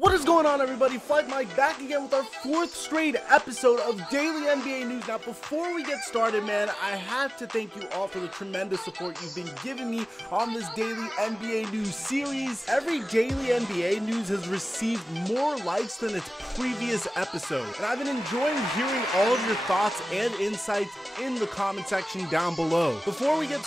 What is going on everybody? Flight Mike back again with our fourth straight episode of Daily NBA News. Now before we get started man, I have to thank you all for the tremendous support you've been giving me on this Daily NBA News series. Every Daily NBA News has received more likes than its previous episode. And I've been enjoying hearing all of your thoughts and insights in the comment section down below. Before we get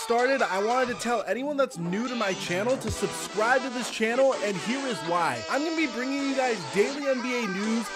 started, I wanted to tell anyone that's new to my channel to subscribe to this channel and here is why. I'm going to be bringing you guys daily NBA news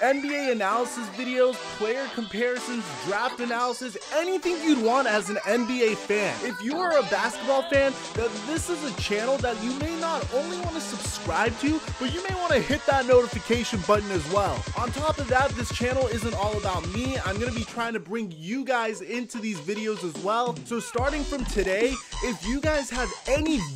NBA analysis videos, player comparisons, draft analysis, anything you'd want as an NBA fan. If you are a basketball fan, then this is a channel that you may not only want to subscribe to, but you may want to hit that notification button as well. On top of that, this channel isn't all about me. I'm going to be trying to bring you guys into these videos as well. So starting from today, if you guys have any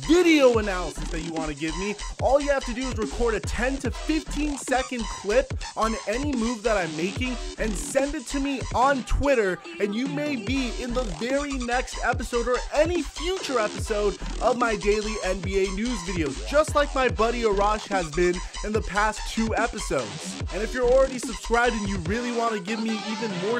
video analysis that you want to give me, all you have to do is record a 10 to 15 second clip on any move that I'm making and send it to me on Twitter and you may be in the very next episode or any future episode of my daily NBA news videos, just like my buddy Arash has been in the past two episodes. And if you're already subscribed and you really want to give me even more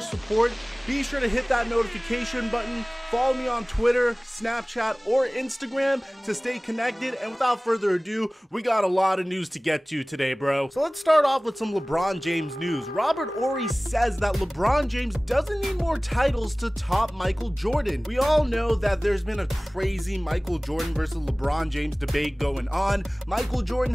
support, be sure to hit that notification button, follow me on Twitter, Snapchat, or Instagram to stay connected. And without further ado, we got a lot of news to get to today, bro. So let's start off with some LeBron James news. Robert Horry says that LeBron James doesn't need more titles to top Michael Jordan. We all know that there's been a crazy Michael Jordan versus LeBron James debate going on. Michael Jordan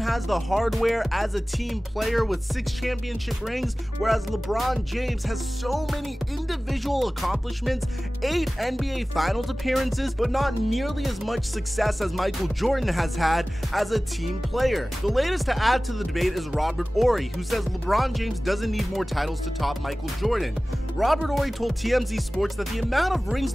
has the hardware as a team player with six championship rings, whereas LeBron James has so many individual accomplishments, eight NBA Finals appearances, but not nearly as much success as Michael Jordan has had as a team player. The latest to add to the debate is Robert Horry, who says LeBron James doesn't need more titles to top Michael Jordan. Robert Horry told TMZ Sports that the amount of rings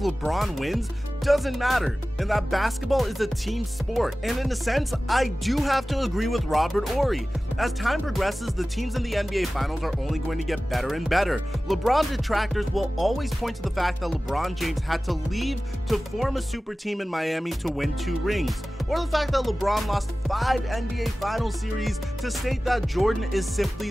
LeBron wins doesn't matter, and that basketball is a team sport. And in a sense, I do have to agree with Robert Horry. As time progresses, the teams in the NBA Finals are only going to get better and better. LeBron detractors will always point to the fact that LeBron James had to leave to form a super team in Miami to win two rings, or the fact that LeBron lost five NBA Finals series to state that Jordan is simply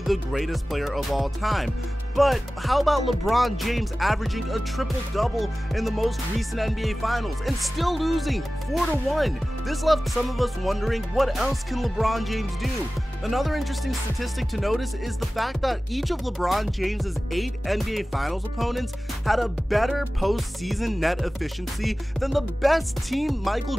the greatest player of all time. But how about LeBron James averaging a triple double in the most recent NBA Finals and still losing 4 to 1? This left some of us wondering what else can LeBron James do? Another interesting statistic to notice is the fact that each of LeBron James's eight NBA Finals opponents had a better postseason net efficiency than the best team Michael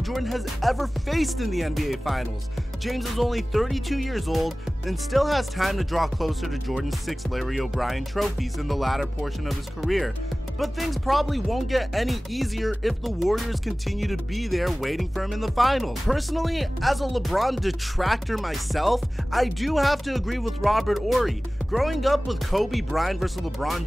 Jordan has ever faced in the NBA Finals. James is only 32 years old and still has time to draw closer to Jordan's six Larry O'Brien trophies in the latter portion of his career. But things probably won't get any easier if the Warriors continue to be there waiting for him in the finals. Personally, as a LeBron detractor myself, I do have to agree with Robert Horry. Growing up with Kobe Bryant versus LeBron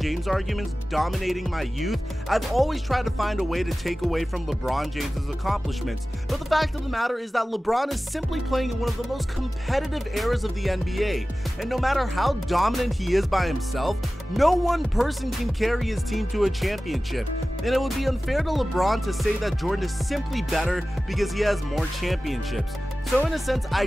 James arguments dominating my youth, I've always tried to find a way to take away from LeBron James's accomplishments. But the fact of the matter is that LeBron is simply playing in one of the most competitive eras of the NBA. And no matter how dominant he is by himself, no one person can carry his team to a championship. And it would be unfair to LeBron to say that Jordan is simply better because he has more championships. So in a sense, I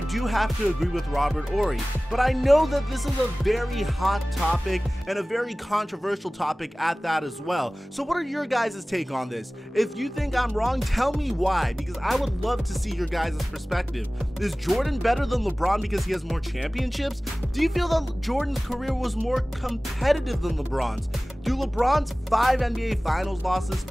do have to agree with Robert Horry, but I know that this is a very hot topic and a very controversial topic at that as well. So what are your guys' take on this? If you think I'm wrong, tell me why, because I would love to see your guys' perspective. Is Jordan better than LeBron because he has more championships? Do you feel that Jordan's career was more competitive than LeBron's? Do LeBron's five NBA Finals losses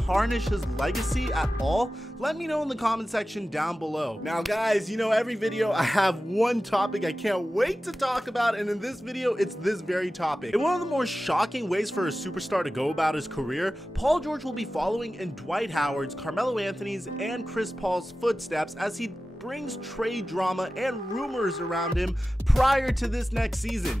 tarnish his legacy at all? Let me know in the comment section down below. Now guys, you know every video I have one topic I can't wait to talk about and in this video it's this very topic. In one of the more shocking ways for a superstar to go about his career, Paul George will be following in Dwight Howard's, Carmelo Anthony's, and Chris Paul's footsteps as he brings trade drama and rumors around him prior to this next season.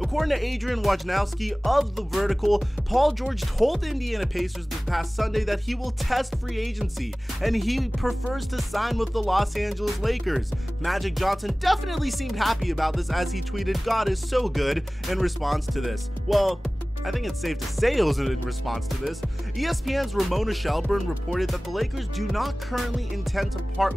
According to Adrian Wojnarowski of The Vertical, Paul George told Indiana Pacers this past Sunday that he will test free agency and he prefers to sign with the Los Angeles Lakers. Magic Johnson definitely seemed happy about this as he tweeted, God is so good in response to this. Well, I think it's safe to say it was in response to this. ESPN's Ramona Shelburne reported that the Lakers do not currently intend to part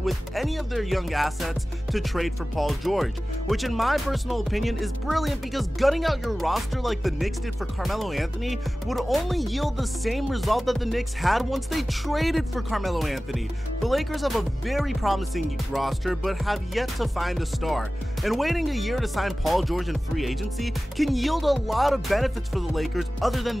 with any of their young assets to trade for Paul George, which in my personal opinion is brilliant because gutting out your roster like the Knicks did for Carmelo Anthony would only yield the same result that the Knicks had once they traded for Carmelo Anthony. The Lakers have a very promising roster but have yet to find a star, and waiting a year to sign Paul George in free agency can yield a lot of benefits for the Lakers other than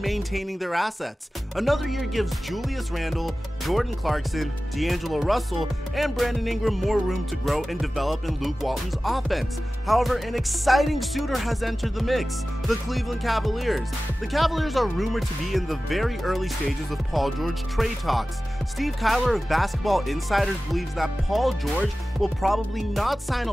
maintaining their assets. Another year gives Julius Randle, Jordan Clarkson, D'Angelo Russell, and Brandon Ingram more room to grow and develop in Luke Walton's offense. However, an exciting suitor has entered the mix, the Cleveland Cavaliers. The Cavaliers are rumored to be in the very early stages of Paul George trade talks. Steve Kyler of Basketball Insiders believes that Paul George will probably not sign a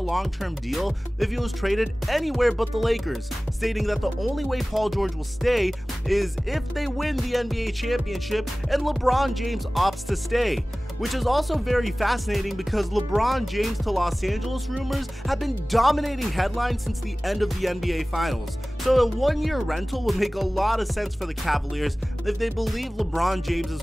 long-term deal if he was traded anywhere but the Lakers, stating that the only way Paul George will stay is if they win the NBA championship and LeBron James opts to stay which is also very fascinating because LeBron James to Los Angeles rumors have been dominating headlines since the end of the NBA Finals. So a one-year rental would make a lot of sense for the Cavaliers if they believe LeBron James is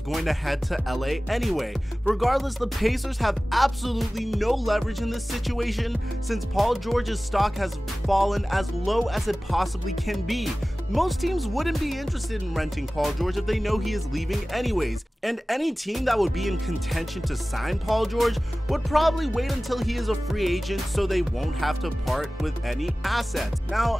going to head to LA anyway. Regardless, the Pacers have absolutely no leverage in this situation since Paul George's stock has fallen as low as it possibly can be. Most teams wouldn't be interested in renting Paul George if they know he is leaving anyways, and any team that would be in contention to sign Paul George would probably wait until he is a free agent so they won't have to part with any assets. Now,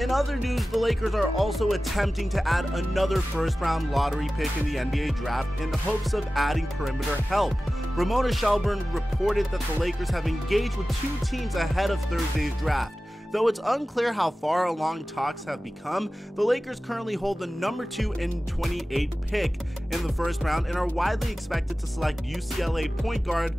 in other news, the Lakers are also attempting to add another first round lottery pick in the NBA draft in hopes of adding perimeter help. Ramona Shelburne reported that the Lakers have engaged with two teams ahead of Thursday's draft. Though it's unclear how far along talks have become, the Lakers currently hold the number 2 and 28 pick in the first round and are widely expected to select UCLA point guard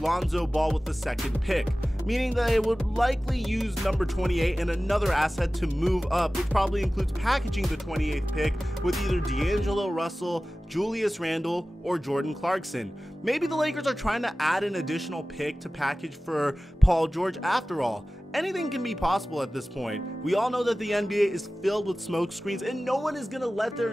Lonzo Ball with the second pick meaning that it would likely use number 28 and another asset to move up, which probably includes packaging the 28th pick with either D'Angelo Russell, Julius Randle, or Jordan Clarkson. Maybe the Lakers are trying to add an additional pick to package for Paul George after all. Anything can be possible at this point. We all know that the NBA is filled with smoke screens and no one is going to let their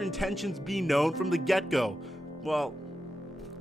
intentions be known from the get-go. Well,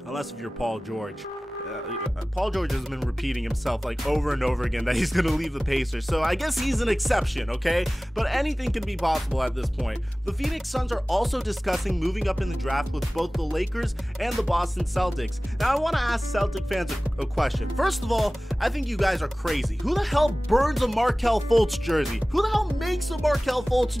unless if you're Paul George uh, Paul George has been repeating himself like over and over again that he's going to leave the Pacers. So I guess he's an exception, okay? But anything can be possible at this point. The Phoenix Suns are also discussing moving up in the draft with both the Lakers and the Boston Celtics. Now I want to ask Celtic fans a, a question. First of all, I think you guys are crazy. Who the hell burns a Markelle Fultz jersey? Who the hell makes a Markelle Fultz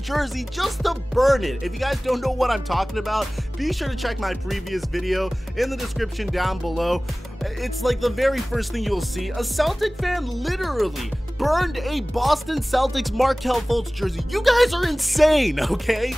jersey just to burn it? If you guys don't know what I'm talking about, be sure to check my previous video in the description down below. It's like the very first thing you'll see. A Celtic fan literally burned a Boston Celtics Markelle Fultz jersey. You guys are insane, okay?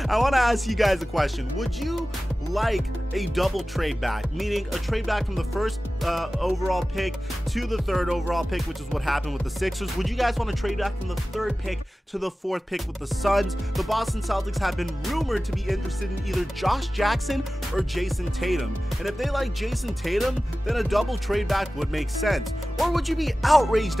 I want to ask you guys a question. Would you like a double trade back, meaning a trade back from the first uh, overall pick to the third overall pick, which is what happened with the Sixers. Would you guys want to trade back from the third pick to the fourth pick with the Suns? The Boston Celtics have been rumored to be interested in either Josh Jackson or Jayson Tatum. And if they like Jayson Tatum, then a double trade back would make sense. Or would you be outraged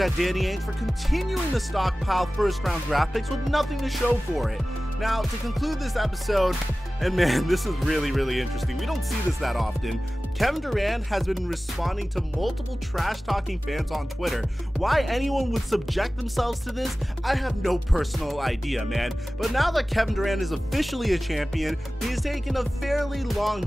at Danny Ainge for continuing to stockpile first round draft picks with nothing to show for it? Now, to conclude this episode, and man, this is really, really interesting. We don't see this that often. Kevin Durant has been responding to multiple trash talking fans on Twitter. Why anyone would subject themselves to this, I have no personal idea, man. But now that Kevin Durant is officially a champion, he's taken a fairly long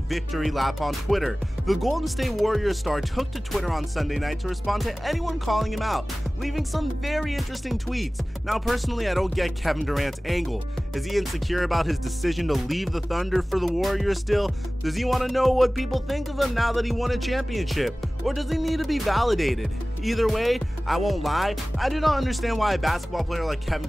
victory lap on Twitter. The Golden State Warriors star took to Twitter on Sunday night to respond to anyone calling him out, leaving some very interesting tweets. Now, personally, I don't get Kevin Durant's angle. Is he insecure about his decision to leave the Thunder for the Warriors still? Does he want to know what people think of him now that he won a championship? Or does he need to be validated? Either way, I won't lie, I do not understand why a basketball player like Kevin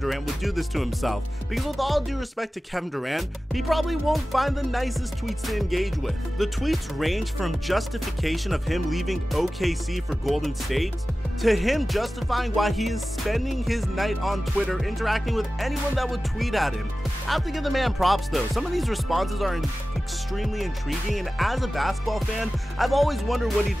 Durant would do this to himself. Because with all due respect to Kevin Durant, he probably won't find the nicest tweets to engage with. The tweets range from justification of him leaving OKC for Golden State, to him justifying why he is spending his night on Twitter interacting with anyone that would tweet at him. I have to give the man props though. Some of these responses are extremely intriguing, and as a basketball fan, I've always wondered what he'd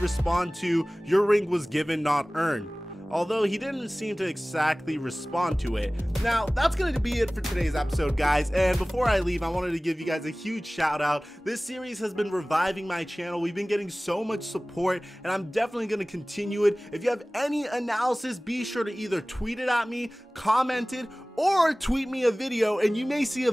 respond to your ring was given, not earned. Although he didn't seem to exactly respond to it. Now, that's going to be it for today's episode, guys, and before I leave, I wanted to give you guys a huge shout out. This series has been reviving my channel. We've been getting so much support, and I'm definitely going to continue it. If you have any analysis, be sure to either tweet it at me, comment it, or tweet me a video and you may see a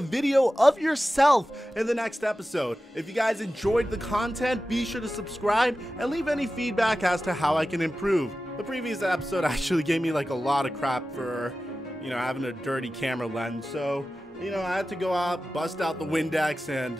video of yourself in the next episode. If you guys enjoyed the content, be sure to subscribe and leave any feedback as to how I can improve. The previous episode actually gave me like a lot of crap for, you know, having a dirty camera lens. So, you know, I had to go out, bust out the Windex and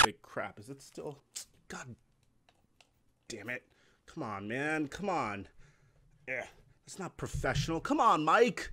big crap. Is it still God damn it. Come on, man. Come on. Yeah. That's not professional. Come on, Mike.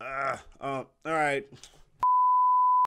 Uh, uh, all right.